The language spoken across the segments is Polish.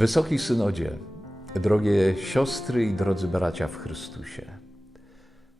Wysoki Synodzie, drogie siostry i drodzy bracia w Chrystusie,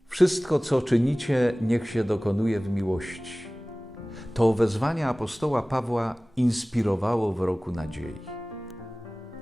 wszystko, co czynicie, niech się dokonuje w miłości. To wezwanie apostoła Pawła inspirowało w roku nadziei.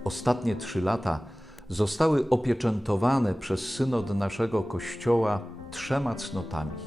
Ostatnie trzy lata zostały opieczętowane przez synod naszego Kościoła trzema cnotami: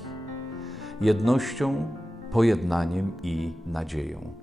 jednością, pojednaniem i nadzieją.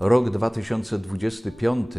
Rok 2025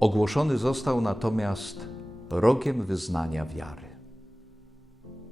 ogłoszony został natomiast rokiem wyznania wiary.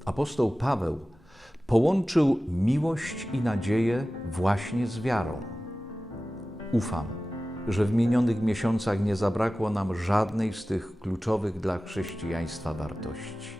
Apostoł Paweł połączył miłość i nadzieję właśnie z wiarą. Ufam, że w minionych miesiącach nie zabrakło nam żadnej z tych kluczowych dla chrześcijaństwa wartości.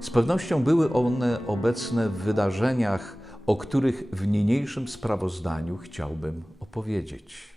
Z pewnością były one obecne w wydarzeniach, o których w niniejszym sprawozdaniu chciałbym opowiedzieć.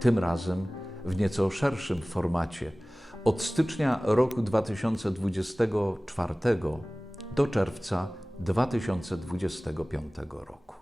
Tym razem w nieco szerszym formacie od stycznia roku 2024 do czerwca 2025 roku.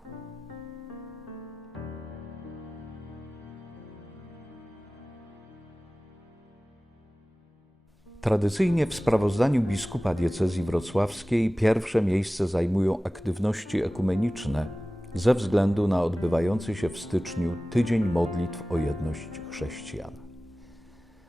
Tradycyjnie w sprawozdaniu biskupa diecezji wrocławskiej pierwsze miejsce zajmują aktywności ekumeniczne ze względu na odbywający się w styczniu Tydzień Modlitw o Jedność Chrześcijan.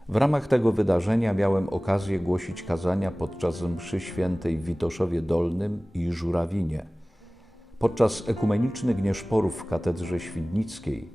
W ramach tego wydarzenia miałem okazję głosić kazania podczas mszy świętej w Witoszowie Dolnym i Żurawinie, podczas ekumenicznych nieszporów w Katedrze Świdnickiej,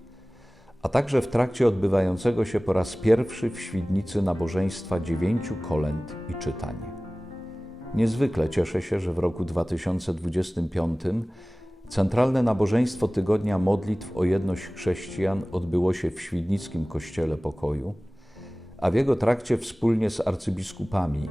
a także w trakcie odbywającego się po raz pierwszy w Świdnicy nabożeństwa dziewięciu kolęd i czytań. Niezwykle cieszę się, że w roku 2025 centralne nabożeństwo Tygodnia Modlitw o Jedność Chrześcijan odbyło się w Świdnickim Kościele Pokoju, a w jego trakcie wspólnie z arcybiskupami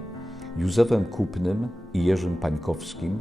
Józefem Kupnym i Jerzym Pańkowskim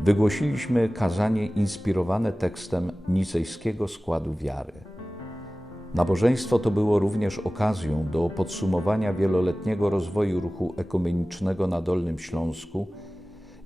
wygłosiliśmy kazanie inspirowane tekstem nicejskiego składu wiary. Nabożeństwo to było również okazją do podsumowania wieloletniego rozwoju ruchu ekumenicznego na Dolnym Śląsku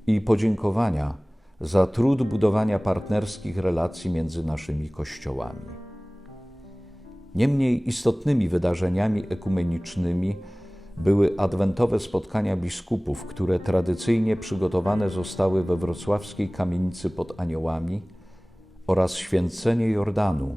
i podziękowania za trud budowania partnerskich relacji między naszymi kościołami. Niemniej istotnymi wydarzeniami ekumenicznymi były adwentowe spotkania biskupów, które tradycyjnie przygotowane zostały we wrocławskiej kamienicy pod Aniołami oraz święcenie Jordanu,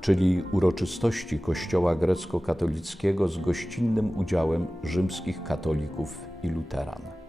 czyli uroczystości Kościoła grecko-katolickiego z gościnnym udziałem rzymskich katolików i luteran.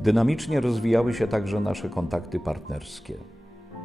Dynamicznie rozwijały się także nasze kontakty partnerskie.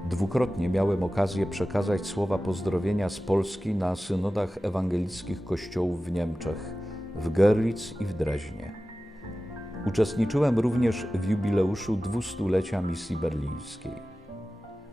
Dwukrotnie miałem okazję przekazać słowa pozdrowienia z Polski na synodach ewangelickich kościołów w Niemczech, w Görlitz i w Dreźnie. Uczestniczyłem również w jubileuszu dwustulecia misji berlińskiej.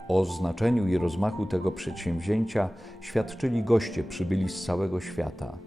O znaczeniu i rozmachu tego przedsięwzięcia świadczyli goście przybyli z całego świata,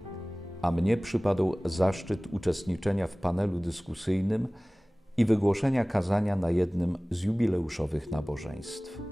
a mnie przypadł zaszczyt uczestniczenia w panelu dyskusyjnym i wygłoszenia kazania na jednym z jubileuszowych nabożeństw.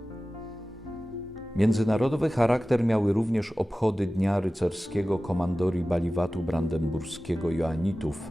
Międzynarodowy charakter miały również obchody Dnia Rycerskiego Komandorii Baliwatu Brandenburskiego Joannitów,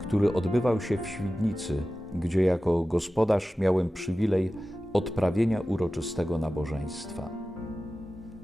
który odbywał się w Świdnicy, gdzie jako gospodarz miałem przywilej odprawienia uroczystego nabożeństwa.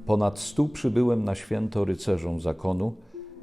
Ponad stu przybyłem na święto rycerzom zakonu,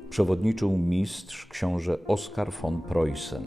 przewodniczył mistrz książę Oskar von Preußen.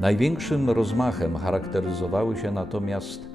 Największym rozmachem charakteryzowały się natomiast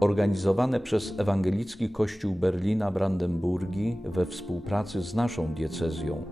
organizowane przez Ewangelicki Kościół Berlina Brandenburgii we współpracy z naszą diecezją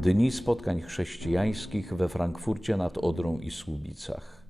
Dni Spotkań Chrześcijańskich we Frankfurcie nad Odrą i Słubicach.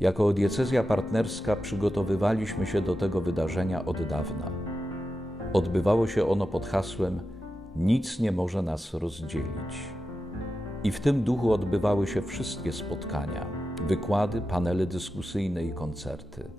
Jako diecezja partnerska przygotowywaliśmy się do tego wydarzenia od dawna. Odbywało się ono pod hasłem Nic nie może nas rozdzielić. I w tym duchu odbywały się wszystkie spotkania, wykłady, panele dyskusyjne i koncerty.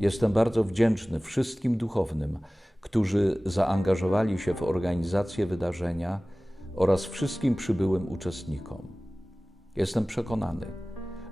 Jestem bardzo wdzięczny wszystkim duchownym, którzy zaangażowali się w organizację wydarzenia oraz wszystkim przybyłym uczestnikom. Jestem przekonany,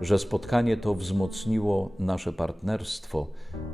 że spotkanie to wzmocniło nasze partnerstwo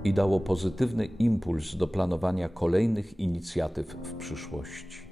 i dało pozytywny impuls do planowania kolejnych inicjatyw w przyszłości.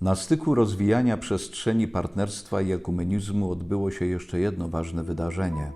Na styku rozwijania przestrzeni partnerstwa i ekumenizmu odbyło się jeszcze jedno ważne wydarzenie.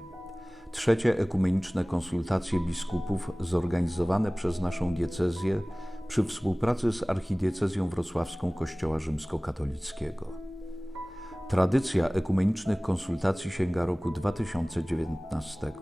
Trzecie ekumeniczne konsultacje biskupów zorganizowane przez naszą diecezję przy współpracy z archidiecezją wrocławską Kościoła Rzymskokatolickiego. Tradycja ekumenicznych konsultacji sięga roku 2019.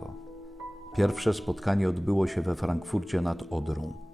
Pierwsze spotkanie odbyło się we Frankfurcie nad Odrą.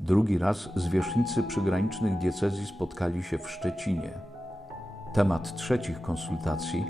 Drugi raz zwierzchnicy przygranicznych diecezji spotkali się w Szczecinie. Temat trzecich konsultacji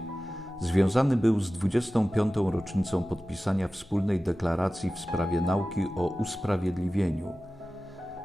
związany był z 25. rocznicą podpisania wspólnej deklaracji w sprawie nauki o usprawiedliwieniu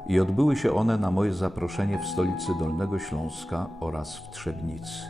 i odbyły się one na moje zaproszenie w stolicy Dolnego Śląska oraz w Trzebnicy.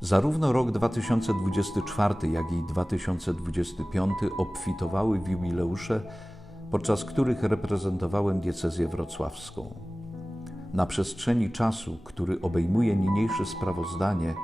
Zarówno rok 2024, jak i 2025 obfitowały w jubileusze, podczas których reprezentowałem diecezję wrocławską. Na przestrzeni czasu, który obejmuje niniejsze sprawozdanie,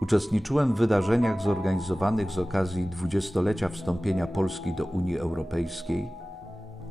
uczestniczyłem w wydarzeniach zorganizowanych z okazji dwudziestolecia wstąpienia Polski do Unii Europejskiej,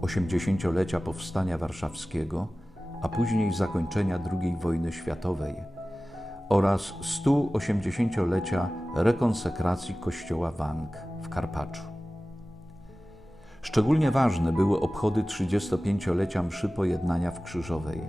80-lecia Powstania Warszawskiego, a później zakończenia II wojny światowej oraz 180-lecia rekonsekracji kościoła Wang w Karpaczu. Szczególnie ważne były obchody 35-lecia mszy pojednania w Krzyżowej.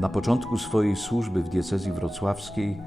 Na początku swojej służby w diecezji wrocławskiej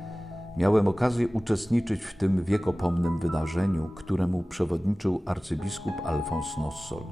miałem okazję uczestniczyć w tym wiekopomnym wydarzeniu, któremu przewodniczył arcybiskup Alfons Nossol.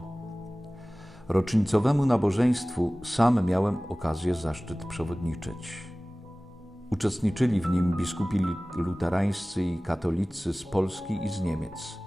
Rocznicowemu nabożeństwu sam miałem okazję zaszczyt przewodniczyć. Uczestniczyli w nim biskupi luterańscy i katolicy z Polski i z Niemiec,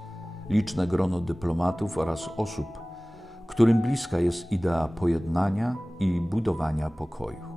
liczne grono dyplomatów oraz osób, którym bliska jest idea pojednania i budowania pokoju.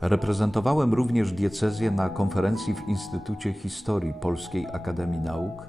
Reprezentowałem również diecezję na konferencji w Instytucie Historii Polskiej Akademii Nauk,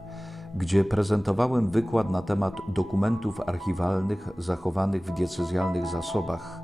gdzie prezentowałem wykład na temat dokumentów archiwalnych zachowanych w diecezjalnych zasobach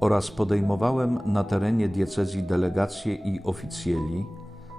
oraz podejmowałem na terenie diecezji delegacje i oficjeli,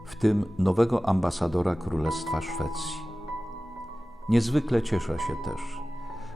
w tym nowego ambasadora Królestwa Szwecji. Niezwykle cieszę się też,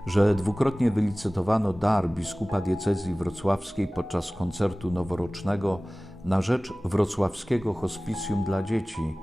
że dwukrotnie wylicytowano dar biskupa diecezji wrocławskiej podczas koncertu noworocznego na rzecz wrocławskiego hospicjum dla dzieci,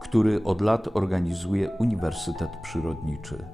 który od lat organizuje Uniwersytet Przyrodniczy.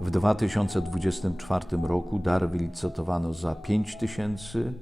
W 2024 roku dar wylicytowano za 5 tysięcy,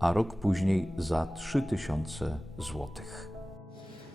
a rok później za 3 tysiące złotych.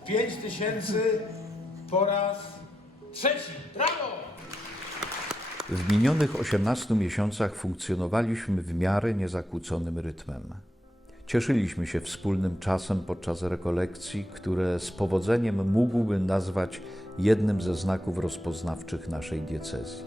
5 tysięcy po raz trzeci. Brawo! W minionych 18 miesiącach funkcjonowaliśmy w miarę niezakłóconym rytmem. Cieszyliśmy się wspólnym czasem podczas rekolekcji, które z powodzeniem mógłbym nazwać jednym ze znaków rozpoznawczych naszej diecezji.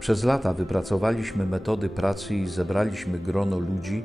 Przez lata wypracowaliśmy metody pracy i zebraliśmy grono ludzi,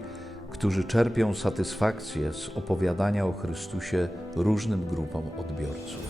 którzy czerpią satysfakcję z opowiadania o Chrystusie różnym grupom odbiorców.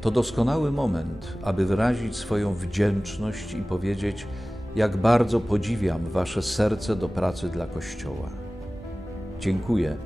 To doskonały moment, aby wyrazić swoją wdzięczność i powiedzieć, jak bardzo podziwiam Wasze serce do pracy dla Kościoła. Dziękuję,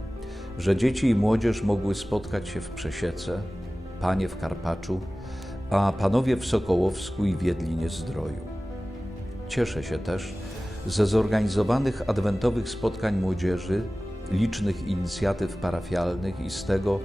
że dzieci i młodzież mogły spotkać się w Przesiece, Panie w Karpaczu, a Panowie w Sokołowsku i Wiedlinie Zdroju. Cieszę się też ze zorganizowanych adwentowych spotkań młodzieży, licznych inicjatyw parafialnych i z tego,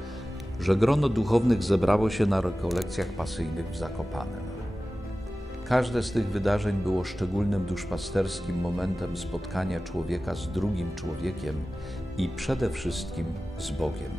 że grono duchownych zebrało się na rekolekcjach pasyjnych w Zakopanem. Każde z tych wydarzeń było szczególnym duszpasterskim momentem spotkania człowieka z drugim człowiekiem i przede wszystkim z Bogiem.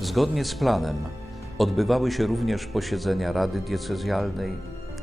Zgodnie z planem odbywały się również posiedzenia Rady Diecezjalnej,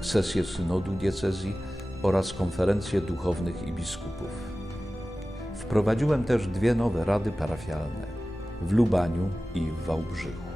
sesje synodu diecezji oraz konferencje duchownych i biskupów. Wprowadziłem też dwie nowe rady parafialne w Lubaniu i w Wałbrzychu.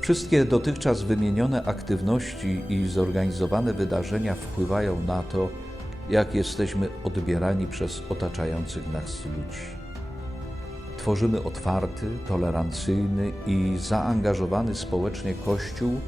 Wszystkie dotychczas wymienione aktywności i zorganizowane wydarzenia wpływają na to, jak jesteśmy odbierani przez otaczających nas ludzi. Tworzymy otwarty, tolerancyjny i zaangażowany społecznie Kościół,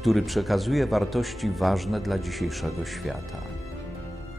który przekazuje wartości ważne dla dzisiejszego świata.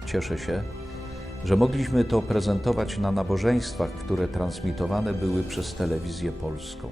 Cieszę się, że mogliśmy to prezentować na nabożeństwach, które transmitowane były przez telewizję polską.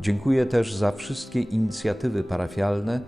Dziękuję też za wszystkie inicjatywy parafialne,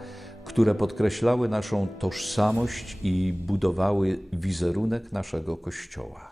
które podkreślały naszą tożsamość i budowały wizerunek naszego Kościoła.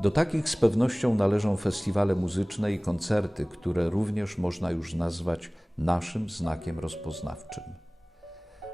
Do takich z pewnością należą festiwale muzyczne i koncerty, które również można już nazwać naszym znakiem rozpoznawczym.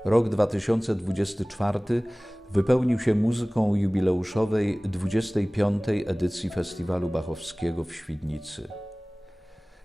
Rok 2024 wypełnił się muzyką jubileuszowej 25. edycji Festiwalu Bachowskiego w Świdnicy.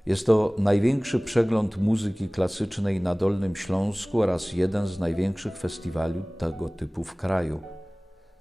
Jest to największy przegląd muzyki klasycznej na Dolnym Śląsku oraz jeden z największych festiwali tego typu w kraju,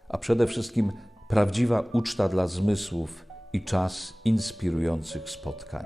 a przede wszystkim prawdziwa uczta dla zmysłów i czas inspirujących spotkań.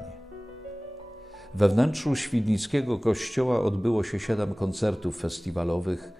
We wnętrzu Świdnickiego Kościoła odbyło się siedem koncertów festiwalowych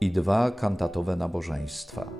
i dwa kantatowe nabożeństwa.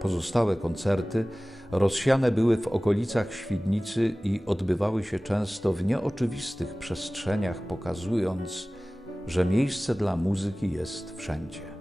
Pozostałe koncerty rozsiane były w okolicach Świdnicy i odbywały się często w nieoczywistych przestrzeniach, pokazując, że miejsce dla muzyki jest wszędzie.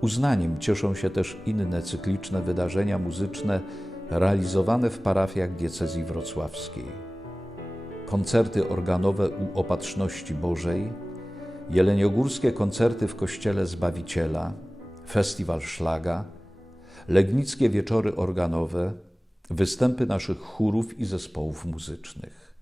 Uznaniem cieszą się też inne cykliczne wydarzenia muzyczne realizowane w parafiach diecezji wrocławskiej. Koncerty organowe u Opatrzności Bożej, jeleniogórskie koncerty w Kościele Zbawiciela, festiwal szlaga, legnickie wieczory organowe, występy naszych chórów i zespołów muzycznych.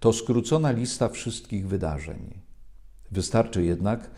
To skrócona lista wszystkich wydarzeń. Wystarczy jednak,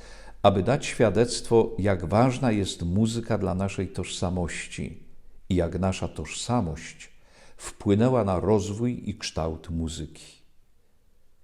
aby dać świadectwo, jak ważna jest muzyka dla naszej tożsamości i jak nasza tożsamość wpłynęła na rozwój i kształt muzyki.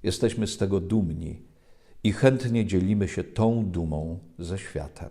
Jesteśmy z tego dumni i chętnie dzielimy się tą dumą ze światem.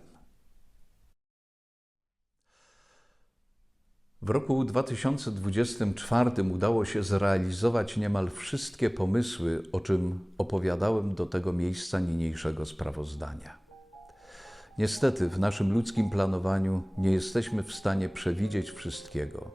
W roku 2024 udało się zrealizować niemal wszystkie pomysły, o czym opowiadałem do tego miejsca niniejszego sprawozdania. Niestety, w naszym ludzkim planowaniu nie jesteśmy w stanie przewidzieć wszystkiego.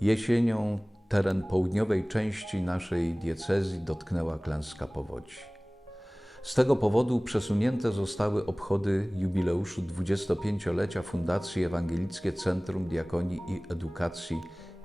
Jesienią teren południowej części naszej diecezji dotknęła klęska powodzi. Z tego powodu przesunięte zostały obchody jubileuszu 25-lecia Fundacji Ewangelickie Centrum Diakonii i Edukacji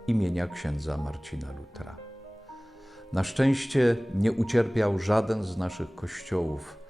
imienia księdza Marcina Lutra. Na szczęście nie ucierpiał żaden z naszych kościołów,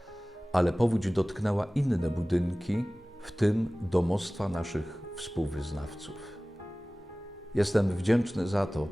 ale powódź dotknęła inne budynki, w tym domostwa naszych współwyznawców. Jestem wdzięczny za to,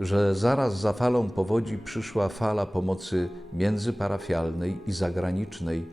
że zaraz za falą powodzi przyszła fala pomocy międzyparafialnej i zagranicznej,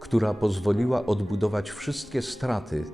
która pozwoliła odbudować wszystkie straty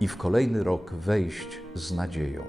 i w kolejny rok wejść z nadzieją.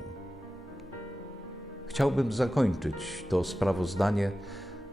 Chciałbym zakończyć to sprawozdanie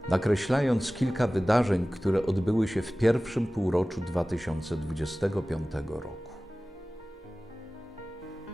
nakreślając kilka wydarzeń, które odbyły się w pierwszym półroczu 2025 roku.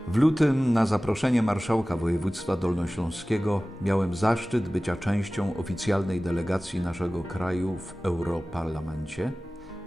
W lutym na zaproszenie marszałka województwa dolnośląskiego miałem zaszczyt bycia częścią oficjalnej delegacji naszego kraju w Europarlamencie,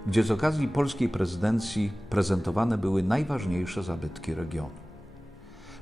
gdzie z okazji polskiej prezydencji prezentowane były najważniejsze zabytki regionu.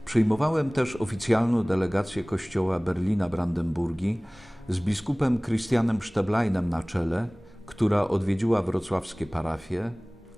Przyjmowałem też oficjalną delegację Kościoła Berlina Brandenburgii z biskupem Christianem Sztebleinem na czele, która odwiedziła wrocławskie parafie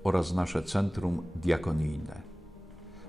oraz nasze centrum diakonijne.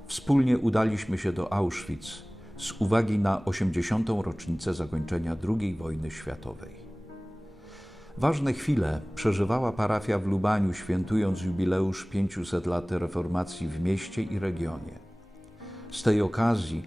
Wspólnie udaliśmy się do Auschwitz z uwagi na 80. rocznicę zakończenia II wojny światowej. Ważne chwile przeżywała parafia w Lubaniu, świętując jubileusz 500 lat reformacji w mieście i regionie. Z tej okazji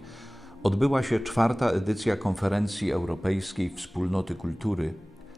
odbyła się czwarta edycja Konferencji Europejskiej Wspólnoty Kultury,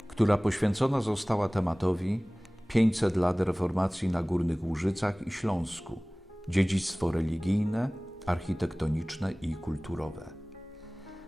która poświęcona została tematowi 500 lat reformacji na Górnych Łużycach i Śląsku dziedzictwo religijne, architektoniczne i kulturowe.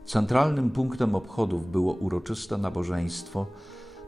Centralnym punktem obchodów było uroczyste nabożeństwo,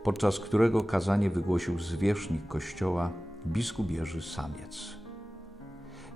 podczas którego kazanie wygłosił zwierzchnik kościoła biskup Jerzy Samiec.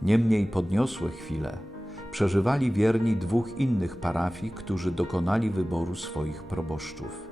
Niemniej podniosłe chwile przeżywali wierni dwóch innych parafii, którzy dokonali wyboru swoich proboszczów.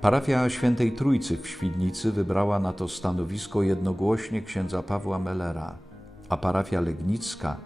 Parafia Świętej Trójcy w Świdnicy wybrała na to stanowisko jednogłośnie księdza Pawła Mellera, a parafia Legnicka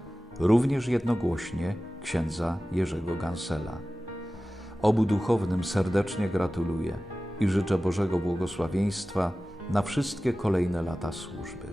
również jednogłośnie księdza Jerzego Gansela. Obu duchownym serdecznie gratuluję i życzę Bożego błogosławieństwa na wszystkie kolejne lata służby.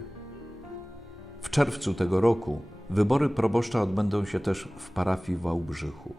W czerwcu tego roku wybory proboszcza odbędą się też w parafii Wałbrzychu,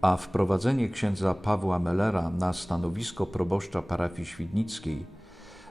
a wprowadzenie księdza Pawła Mellera na stanowisko proboszcza parafii świdnickiej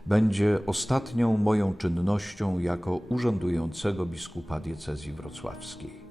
będzie ostatnią moją czynnością jako urzędującego biskupa diecezji wrocławskiej.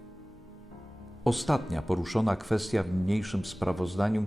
Ostatnia poruszona kwestia w niniejszym sprawozdaniu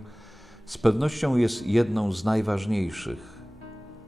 z pewnością jest jedną z najważniejszych.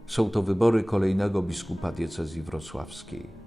Są to wybory kolejnego biskupa diecezji wrocławskiej.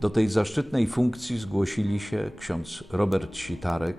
Do tej zaszczytnej funkcji zgłosili się ksiądz Robert Sitarek,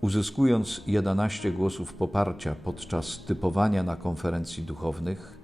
uzyskując 11 głosów poparcia podczas typowania na konferencji duchownych,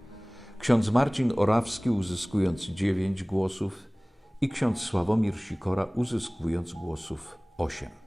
ksiądz Marcin Orawski uzyskując 9 głosów i ksiądz Sławomir Sikora uzyskując głosów 8.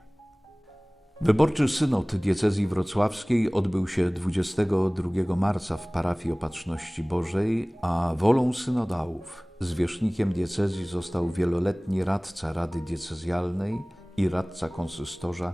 Wyborczy synod diecezji wrocławskiej odbył się 22 marca w parafii Opatrzności Bożej, a wolą synodałów zwierzchnikiem diecezji został wieloletni radca Rady Diecezjalnej i radca konsystorza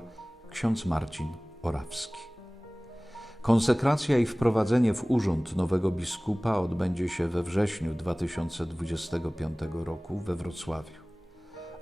ksiądz Marcin Orawski. Konsekracja i wprowadzenie w urząd nowego biskupa odbędzie się we wrześniu 2025 roku we Wrocławiu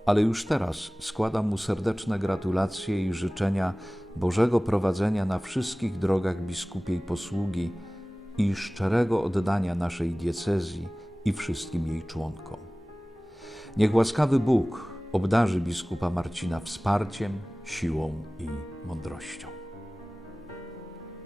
ale już teraz składam mu serdeczne gratulacje i życzenia Bożego prowadzenia na wszystkich drogach biskupiej posługi i szczerego oddania naszej diecezji i wszystkim jej członkom. Niech łaskawy Bóg obdarzy biskupa Marcina wsparciem, siłą i mądrością.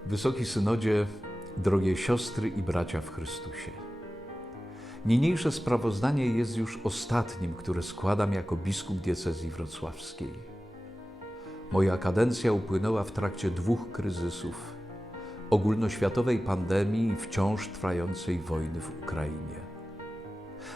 Wysoki Synodzie, drogie siostry i bracia w Chrystusie. Niniejsze sprawozdanie jest już ostatnim, które składam jako biskup diecezji wrocławskiej. Moja kadencja upłynęła w trakcie dwóch kryzysów: ogólnoświatowej pandemii i wciąż trwającej wojny w Ukrainie.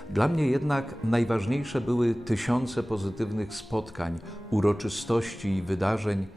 Dla mnie jednak najważniejsze były tysiące pozytywnych spotkań, uroczystości i wydarzeń,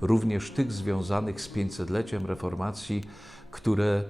również tych związanych z 500-leciem reformacji, które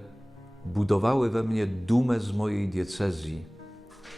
budowały we mnie dumę z mojej diecezji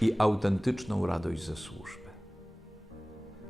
i autentyczną radość ze służby.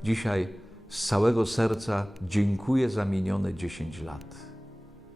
Dzisiaj z całego serca dziękuję za minione 10 lat.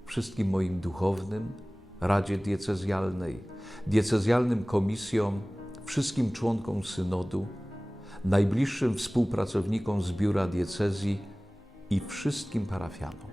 Wszystkim moim duchownym, Radzie Diecezjalnej, diecezjalnym komisjom, wszystkim członkom synodu, najbliższym współpracownikom z biura diecezji i wszystkim parafianom.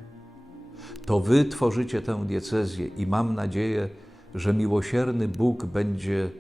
To wy tworzycie tę diecezję i mam nadzieję, że miłosierny Bóg będzie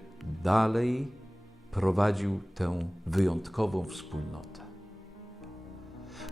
dalej prowadził tę wyjątkową wspólnotę.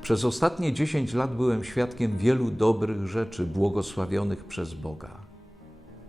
Przez ostatnie dziesięć lat byłem świadkiem wielu dobrych rzeczy błogosławionych przez Boga.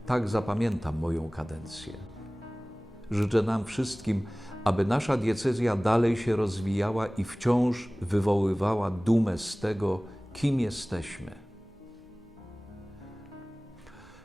Tak zapamiętam moją kadencję. Życzę nam wszystkim, aby nasza diecezja dalej się rozwijała i wciąż wywoływała dumę z tego, kim jesteśmy.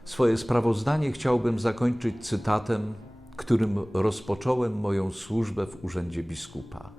Swoje sprawozdanie chciałbym zakończyć cytatem, którym rozpocząłem moją służbę w urzędzie biskupa.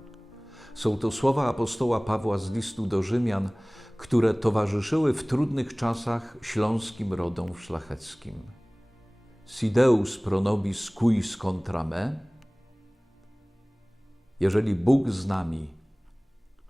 Są to słowa apostoła Pawła z listu do Rzymian, które towarzyszyły w trudnych czasach śląskim rodom szlacheckim. Sideus pro nobis contra me? Jeżeli Bóg z nami,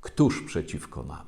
któż przeciwko nam?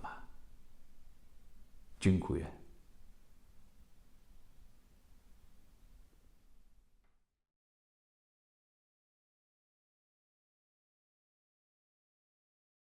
Dziękuję.